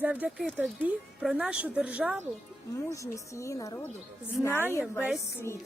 Завдяки тобі про нашу державу, мужність її народу знає весь світ.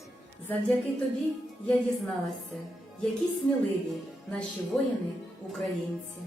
Завдяки тобі я дізналася, які сміливі наші воїни українці.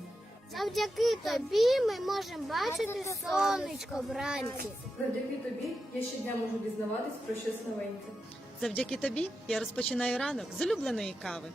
Завдяки тобі ми можемо бачити сонечко вранці. Завдяки тобі я щодня можу дізнаватись про щось новеньке. Завдяки тобі я розпочинаю ранок з улюбленої кави.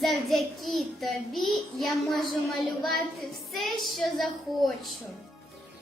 Завдяки тобі я можу малювати все, що захочу.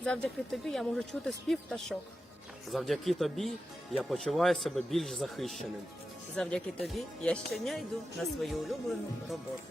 Завдяки тобі я можу чути спів пташок. Завдяки тобі я почуваю себе більш захищеним. Завдяки тобі я щодня йду на свою улюблену роботу.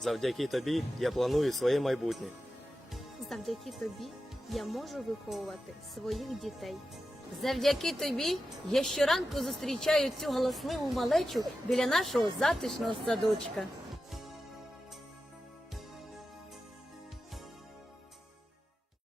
Завдяки тобі я планую своє майбутнє. Завдяки тобі я можу виховувати своїх дітей. Завдяки тобі я щоранку зустрічаю цю галасливу малечу біля нашого затишного садочка.